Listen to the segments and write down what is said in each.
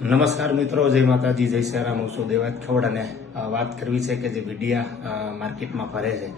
નમસ્કાર મિત્રો, જય માતાજી, જય શ્રીરામ હું છું દેવાજ ખવડ વાત કરવી છે કે જે મીડિયા માર્કેટમાં ફરે છે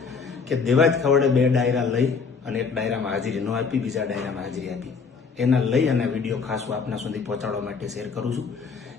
કે દેવાજ ખવડે બે ડાયરા લઈ અને એક ડાયરામાં હાજરી ન આપી, બીજા ડાયરામાં હાજરી આપી. એના લઈ અને વીડિયો ખાસ હું આપના સુધી પહોંચાડવા માટે શેર કરું છું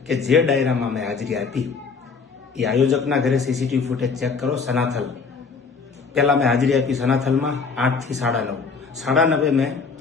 કે જે ડાયરામાં મેં હાજરી આપી, એ આયોજકના ઘરે સીસીટીવી ફૂટેજ ચેક કરો, સનાથલ. પહેલાં મેં હાજરી આપી સનાથલમાં આઠથી સાડા નવ. સાડા નવે મેં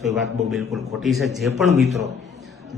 તો એ વાત બહુ બિલકુલ ખોટી છે. જે પણ મિત્રો,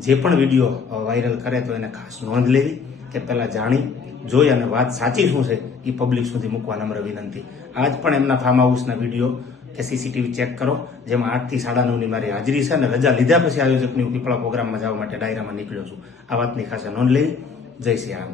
જે પણ વીડિયો વાયરલ કરે તો એને ખાસ નોંધ લેવી કે પહેલાં જાણી, જોઈ અને વાત સાચી શું છે એ પબ્લિક સુધી મૂકવા નમ્ર વિનંતી. આજ પણ એમના ફાર્મ હાઉસના વીડિયો કે સીસીટીવી ચેક કરો, જેમાં આઠથી સાડા નવની મારી હાજરી છે અને રજા લીધા પછી આયોજકની હું પીપળા પ્રોગ્રામમાં જવા માટે ડાયરામાં નીકળ્યો છું. આ વાતની ખાસ નોંધ લેવી. જય શ્રી રામ.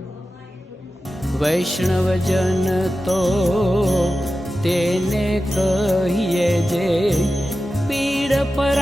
વૈષ્ણવજન તો તેને કહીએ જે પીડ પરાઈ